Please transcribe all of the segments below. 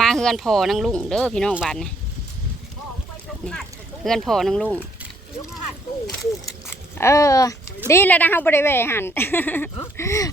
มาเฮือนพ่อนังลุงเด้อพี่น้องบ้านนี่นี่เฮือนพ่อนังลุงเออ ดีแล้วนะเฮาบ่ได้แวะหัน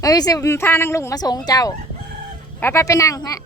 เอ้ยสิพานังลุงมาส่งเจ้าไปไปไปนั่งฮะ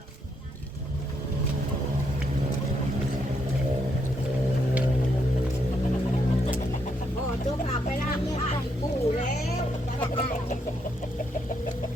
พ่อจงเอาไปล้างผ้าที่ปู่แล้ว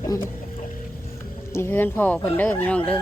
อืมนี่เฮือนพ่อเพิ่นเด้อพี่น้องเด้อ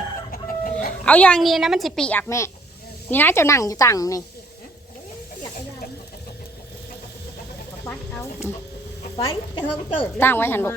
เอาอย่างนี้นะมันสิปีอักแม่ นี่นะเจ้านั่งอยู่ตังนี่ไปเอาไปแต่เฮิงเติบตั้งไว้หันลูก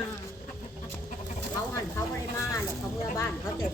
เขาหันเขาไม่ได้มาหรอกเขาเมื่อบ้านเขาเจ็บ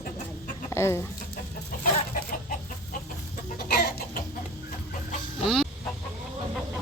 เออ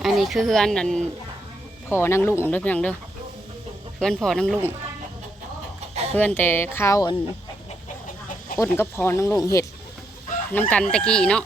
อันนี้คือเฮือนนั่นพอนางลุงเด้อพี่น้องเด้อเฮือนพอนางลุงเพื่อนแต่ข้าวอัน อุ่นก็พอนางลุงเห็ดน้ำกันตะกี้เนาะ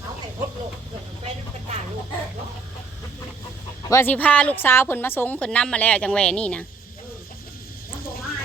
เขาให้พดลูกเป็นเป็นตาลูกว่าสิพาลูกสาวเพิ่นมาส่งเพิ่นนำมาแล้วจังแหวนี่นะ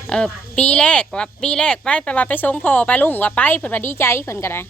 เออปีแรกว่าปีแรกไปไปว่าไปส่งพ่อไปลุงว่าไปเพิ่นว่าดีใจเพิ่นก็ได้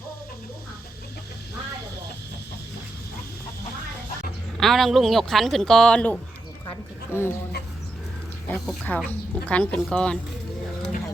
เอานางลุงยกขันขึ้นก่อนลูกลูกคันคืออืม แล้วคุกเข่ายกขันขึ้นก่อน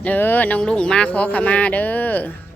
เด้อน้องลุงมาขอขมาเด้อ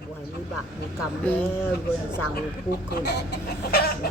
บ่ให้มีบักมีกรรมแล้วบ่ให้สั่งผู้ขึ้น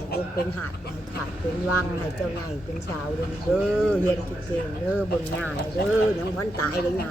ให้เป็นหาดให้ขาดเป็นวังให้เจ้านายเป็นสาวเด้อเด้อเรียนเก่งๆเด้อเบิ่งหน้าเด้อยังพันตายเลยหน้า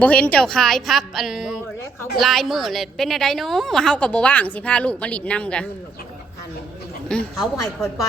บ่เห็นเจ้าขายพักอันบ่แล้วเขาลายมือเลยเป็นอะไรเนาะว่าเฮาก็บ่ว่างสิพาลูกมาลิดน้ำกะอันอืมเขาบ่ให้คอยไป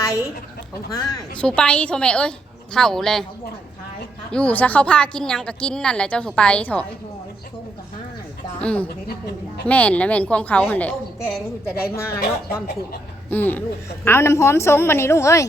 เขาให้สู่ไปโทแม่เอ้ย เท่าเลยเขาบ่ให้ขายครับอยู่ซะเขาพากินหยังก็กินนั่นแหละเจ้าสู่ไปเถอะขายหอยส้มก็ให้จ้าอืมก็บ่เห็นคุณแม่นและแม่นความเขาหั่นแหละต้มแกงอยู่แต่ได้มาเนาะความสุขอืม ลูกก็เอาน้ำหอมสงบัดนี้ลุงเอ้ย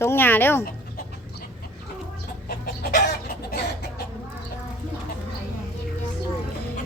สงหญ้าเร็ว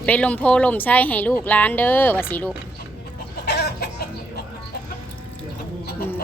เป็นลมโพลมไส้ให้ลูกหล้านเด้อว่าสิลูกอืม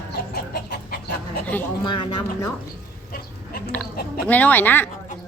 เอามานำเนาะ น้อยๆนะ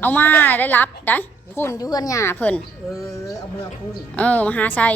เอามาได้รับได้พุ่นอยู่เพื่อนหญ้าเพิ่นเออเอาเมื่อพุ่นเออมาหาใส่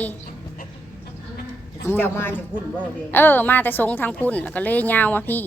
เจ้ามาจะพุ่นบ่เดียวเออ มาแต่ทรงทางพุ่นแล้วก็เลยยาวมาพี่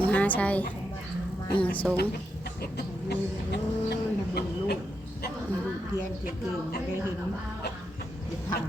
มาหาใช่อืมทรงเอออย่าเบิ่งลูกลูกเพียนเก่งๆไม่ได้เห็นทำ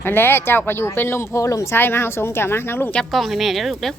นั่นแหละเจ้าก็อยู่เป็นลมโพลมไส้มาเฮาทรงเจ้ามานั่งลุงจับกล้องให้แม่เด้อลูกเด้อ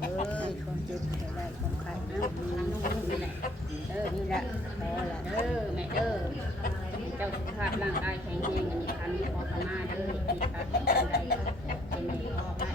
เอ้ยความเจ็บจะได้ความไข้นะนี่แหละ เด้อนี่แหละพอละเด้อแม่เด้อเจ้าสุขภาพร่างกายแข็งแรงอันนี้คันขอขมาเด้อที่ขาดการใดเป็นแม่พ่อแม่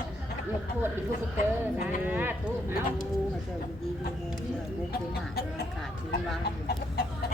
ยกโทษที่ทุกข์เด้อสาธุเอา ดูให้เจ้าอยู่ดีมีแรงเด้อบุกเป็นหาขาดเป็นวัง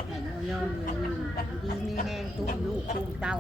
ให้ ยอมๆอย่างนี้อยู่ดีมีแรงตุ้มลูกตุ้มเต้า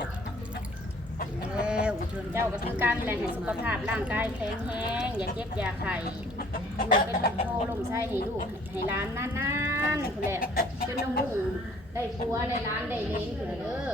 แล้วเชิญเจ้าก็คือการแหล่งให้สุขภาพร่างกายแข็งแรงอย่าเจ็บอย่าไข้อยู่เป็นลมโพลมไส้ให้ลูกให้ร้านนานๆพุ่นแหละจนน้องลุงได้ผัวได้ร้านได้เลี้ยงพุ่นเด้อ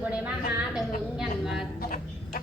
บ่ได้มาหาแต่หึงยันว่า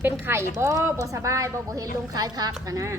เป็นไข่บ่บ่สบายบ่บ่เห็นลุงขายพักกันนะ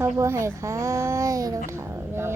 เขาบ่ให้ขายแล้วเขาแล้ว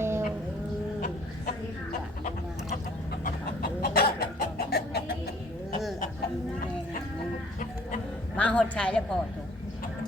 มาหดชายได้พอจุ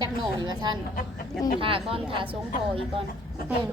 จักหน่อยว่าท่านทาก้อนทาสงโพอีกก่อนอืม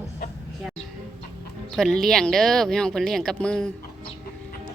เพิ่นเลี้ยงเด้อพี่น้องเพิ่นเลี้ยงกับมือ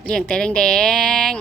เลี้ยงแต่แดง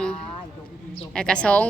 ๆแล้วก็สอง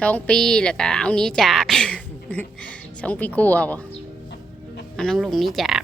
สองปีแล้วก็เอาหนี้จากสองปีกลัวาบ่ เอาน้องลุงนี้จาก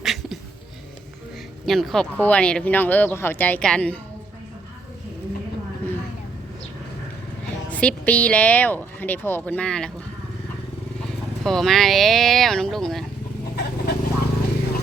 ยันครอบครัวนี่แหละพี่น้องเออเข้าใจกันสิบปีแล้วได้พ่อเพิ่นมาแล้วพ่อมาแล้วน้องลุงเอ้ย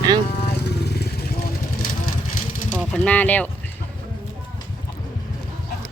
เอาพอเพิ่นมาแล้ว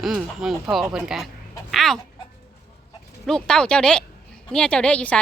อืมมึงพอเพิ่นกันอ้าวลูกเต้าเจ้าเด้เมียเจ้าเด้อยู่ไส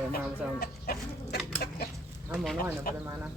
สายติเที่ยวเปิดมาเมื่อเช้าเอาหมอน้อยนะปริมาณนะ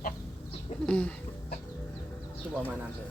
อืมคือบอกมานานเถอะ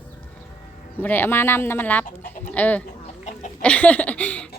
บ่ได้เอามานำน้ำมันรับ เออ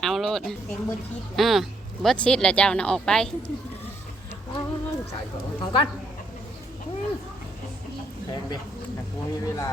เอาโลดเต็งบนคิดเออเบิดซิดแล้วเจ้าน่ะออกไปลูกชายของของกันแพงดิแต่กูมีเวลา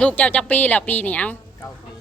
ลูกเจ้าจักปีแล้วปีนี้เอาเก้าปี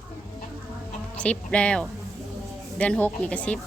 สิบแล้ว เดือนหกนี่ก็สิบ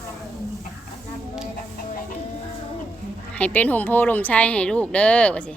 ให้เป็นห่มโพลมชัยให้ลูกเด้อว่าสิ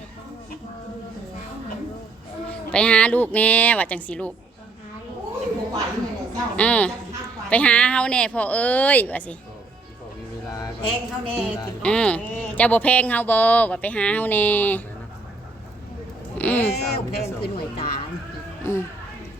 ไปหาลูกแน่ว่าจังสิลูก เออ ไปหาเฮาแน่พ่อเอ้ยว่าสิพอมีเวลาแพงเท่านี้กินเออเจ้าบ่แพงเฮาบ่ว่าไปหาเฮาแน่อืมแล้วแพงขึ้นหน่วยตาลอืม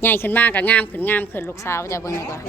ใหญ่ขึ้นมากก็งามขึ้นงามขึ้นลูกสาวเจ้าเบิ่งดีกว่า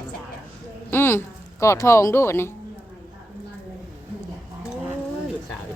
อืมกอดพ่อของดูบัดนี่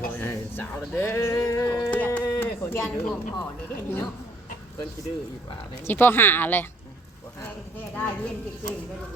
ลูกสาวที่พ่อให้สาวแล้วเด้อคนยัขี้นดื้หลอวงพ่อเลยได้เนาะคนขี้ดื้ออีกว่าเนี่ยสิพ่อหาเลยบ่แพห้างแท้ได้เรียนเก่งๆได้ลูก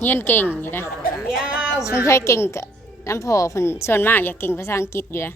เฮียนเก่งอยู่นะเดียวสงสัยเก่งกับน้ำพ่อเพิ่นส่วนมากอยากเก่งภาษาอังกฤษอยู่นะ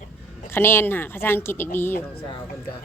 คะแนนหาภาษาอังกฤษอีกดีอยู่ น้องสาวคนจะ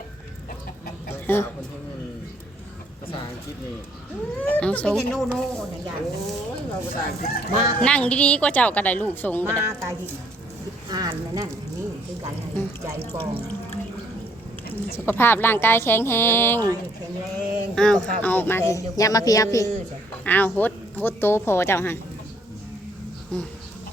น้องสาวคนที่มีภาษาอังกฤษนี่เอาสไม่งใช่โน่โน่ๆอย่างโอ้ยเราภาษาอังกฤษ มานั่งดีๆกว่าเจ้าก็ได้ลูกสงก็มาได้กาย อ่านมานั่นนี่คือกันใจฟองสุขภาพร่างกายแข็งแรงแข็งแรงเอาเอามาสิอย่ามาพี่อย่าพี่เอาโฮดโฮดโตพอเจ้าหันอืม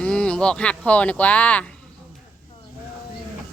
อืมบอกหักพอดีกว่า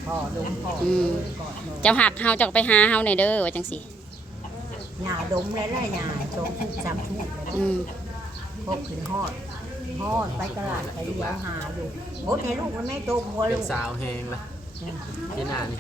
พ่อดมพ่ออืมกอดนอนเจ้าหักเฮาเจ้าก็ไปหาเฮาในอยเด้อว่าจังสิหญ้าดมแล้วล่ะหญ้าสองชุดสามชุดแล้วอืมพกขึ้นฮอด ฮอดไปตลาดไปเลี้ยงหาอยู่โอ้ให้ลูกมันไม่โตหัวเป็ลูนกสาวแหงละที่หน้านี่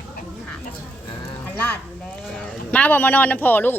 อ่าพันลาดอยู่แล้วมาบ่มานอนน้ำพอลุง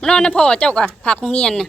มานอนน้ำพอเจ้าก็ผักของเฮียนน่ะ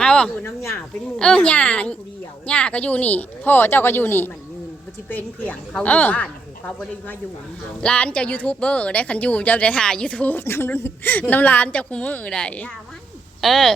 มาบ่อยู่น้ำหญ้าเป็นหมู่เออหญ้า ผู้เดียวย่าก็อยู่นี่ พ่อเจ้าก็อยู่นี่ มันยืนมันจะเป็นเพียงเขาอเอยู่อบ้านเขาบ่ได้มาอยู่เฮาร้านเจ้ายูทูบเบอร์ได้ขันอยู่เจ้าได้ถ่ายยูทูบน้ำน้ำร้านเจ้าคุมือได้ หญ้ามันเออ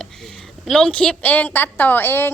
ลงคลิปเองตัดต่อเอง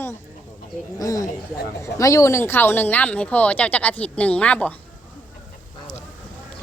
เป็นอืมเดือนกันมาอยู่หนึ่งเข่าวหนึ่งน้ำให้พ่อเจ้าจักอาทิตย์หนึ่งมาบ่มาแบบ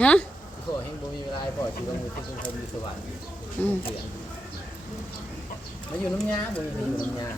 ฮะพ่อแห่งบ่มีเวลาให้พ่อชีวิตมือที่คุณคมอยู่สวรรค์อืมเสียงมาอยู่น้ำยาบ่มีใครอยู่น้ำยา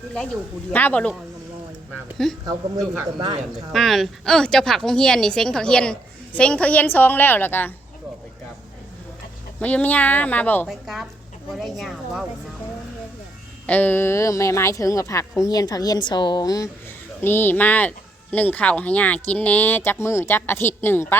ที่แล้วอยู่ผู้เดียวมาบ่ลูกนอนนอนมาบ่เขาก็มืออยู่กับบ้านเขามาเออเจ้าผักของเฮียนนี่เซ็งผักเฮียนเซ็งผักเฮียนซองแล้วแล้วก็ก็ไปกลับมาอยู่มายามาบ่ไปกลับบ่ได้หญ้าเว้านะ เออแม่ไม้ถึงกับผักของเฮียนผักเฮียนซองนี่มาหนึ่งเข่าวให้ยากินแน่จักมือจักอาทิตย์หนึ่งไป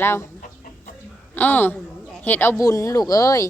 เราเออเฮ็ดเอาบุญลูกเอ้ย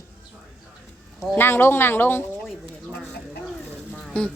นั่งลงนั่งลงโอ้ยบ่เห็นมาเลยเดินมาอืม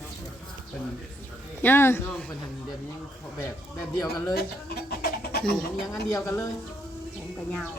เป็นเออน้องคนทางนี้แบบยังแบบแบบเดียวกันเลยอืมผมยังอันเดียวกันเลย ผมก็ยาว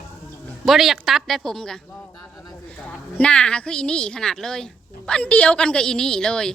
บ่ได้อยากตัดได้ผมกะตัดอันนั้นคือกันหน้าคืออีนี่ขนาดเลยปันเดียวกันกับอีนี่เลย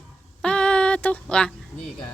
ป้าตุ๊ว่ะนี่กับ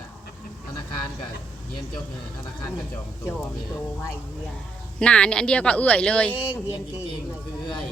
ธนาคารกับเฮียนจบเนี่ยธนาคารกับจองโจตัวมเองโตไว้เรียนหน้าเนี่ยอันเดียวก็เอื่อยเลยเก่งเฮีเรียยนนเก่เก่งงเลยคือเอ้ย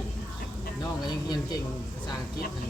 น้องก็ยังเฮียนเก่งภาษาอังกฤษนั่น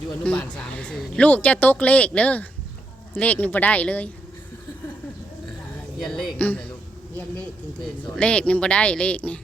อยู่อนุบาลสามไปซื้อลูกจะตกเลขเด้อเลขนี่บ่ได้เลยเฮียนเลขนั่นแหละลูกเรี ยนเลขจริงเลขสอนเลขนี่บ่ได้เลขนี่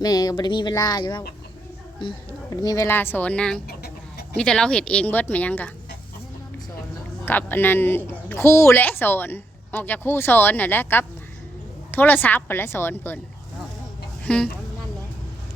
แม่ก็บ่ได้มีเวลาอยู่ว่าอืมบ่ได้มีเวลาสอนนาง มีแต่เราเฮ็ดเองเบิดมายังกะสอนนะกับอันนั้นครูและสอน ออกจากครูสอนน่ะแหละกับโทรศัพท์และสอนเพิ่นหึๆนั่นแหละ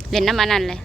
เล่นน้ำอันนั้นเลย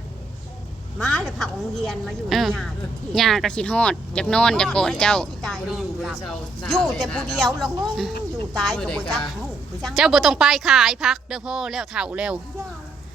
มาเลยผักองเฮียนมาอยู่เออหญ้าทุกที่ย่าก็คิดฮอดอยากนอนอยากกอดเจ้าที่ตายบ่ได้อยู่บริษัทอยู่แต่ผู้เดียวแล้วงงอยู่ตายกับผู้จักหูผู้จัก เจ้าบ่ต้องไปขายพักเด้อพ่อแล้วเฒ่าแล้ว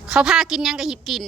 เขาพากินหยังก็หิบกิน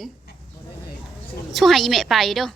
ช่วยให้อีแม่ไปเด้อ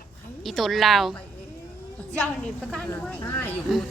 อีตนลาวเจ้านี่ประกันไว้ใช่อยู่พูด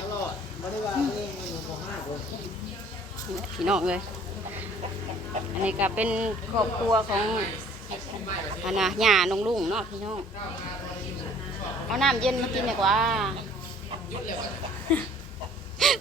ตลอดบ่ได้ว่าเองมันอยู่บ่ห้าคนพี่น้องเลย อันนี้ก็เป็นครอบครัวของอันน่ะย่าน้องลุงเนาะพี่น้อง เอาน้ำเย็นมากินดีกว่า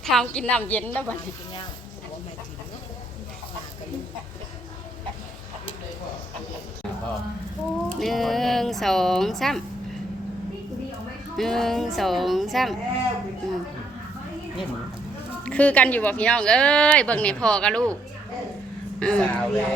ทำกินน้ำเย็นแล้วบัดนี้กินแล้วหัวแม่กินเนาะหนึ่งสองสามหนึ่งสองสามอืมนี่หมาคือกันอยู่บ่พี่น้องเอ้ยเบิ่งในพ่อกับลูกอืม สาวแล้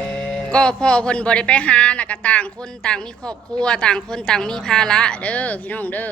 วก็พ่อเพิ่นบ่ได้ไปหาน่ะก็ต่างคนต่างมีครอบครัวต่างคนต่างมีภาระเด้อพี่น้องเด้อ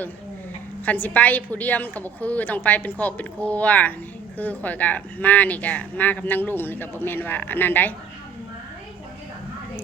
คันสิไปผู้เดียวมันก็บ่คือต้องไปเป็นครอบเป็นครัวคือข่อยก็มานี่ก็มากับนางลุงนี่ก็บ่แม่นว่าอันนั้นได้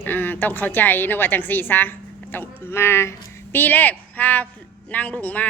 อ่าต้องเข้าใจนะว่าจังซี่ซะต้องมาปีแรกพานางลุงมา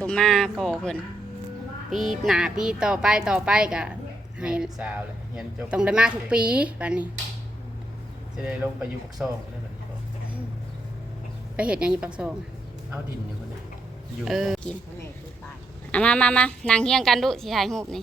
สมมาพ่อเพิ่นปีหน้าปีต่อไปต่อไปก็ให้สาวเลยเรียนจบต้องได้มาทุกปีบัดนี้จะได้ลงไปอยู่ปักซองได้แบบนี้บ่ไปเฮ็ดหยังอยู่ปากซองเอาดินอยู่คน เดียวอยู่เออกินแม่คือตายเอามามามานั่งเฮียงกันดูสิถ่ายรูปนี่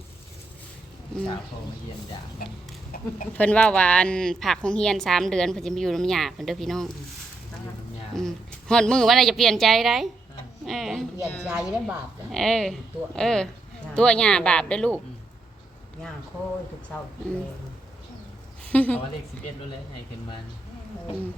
อืมสาวโทรมาเยียนยามเพิ่นว่าว่าอันผักของเฮียนสามเดือนเพิ่นจะมาอยู่น้ำยาเพิ่นเด้อพี่น้องอยู่น้ำยาอืมฮอดมือว่าน่าจะเปลี่ยนใจได้เออเรียนชายอยู่ในบาปนะเออตัวเออ ตัวหญ้าบาปเด้อลูกย่างโค้ยทุกเช้าอืมเพราะว่าเลขสิบเอ็ดรู้เลยให้ขึ้นมานี่อืม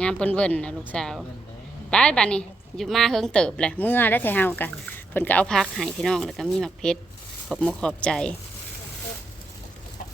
งามเปิ้นเบิ่นนะลูกสาวเบิ่นเลยไปบัดนี้ อยู่มาเฮิงเติบแหละเมื่อแล้วแท้เฮากะเพิ่นก็เอาพักให้พี่น้องแล้วก็มีหมักเพชรขอบมกขอบใจ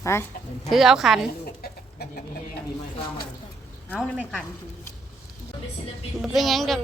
ไปถือเอาคันดีมีแห้งดีไม่ข้าวมันเอานี่ไม่ขันบ่เป็นหยังดอก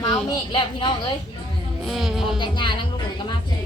เมามีอีกแล้วพี่น้องเอ้ยอืมออกจากงานนั่งลูกหนูก็มาพี่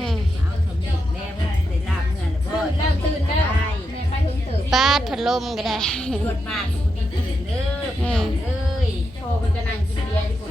อืมเอาทำนี่แม่ได้ลาบเงินแล้วพ่อแล้วตื่นแล้วแม่ไปเฮิงเติบปาดพัดลมก็ได้ ชวนมากทุกคนตื่นเด้อพี่น้องเอ้ยโทรเพิ่นก็นั่งกินเบียร์อยู่พุ่น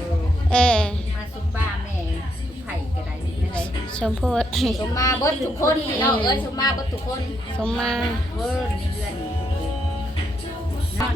เออมาซุปบ้าแม่ซุปไผ่ก็ได้ไม่ได้สมโพธิสมมาเบิดทุกคนพี่น้องเอ้ยสมมาเบิดทุกคนสมมาเวิร์นเดือน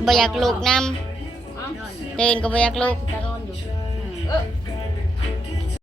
บ่อยากลุกนำเอ้าเดินก็บ่อยากลุกจะนอนอยู่เออ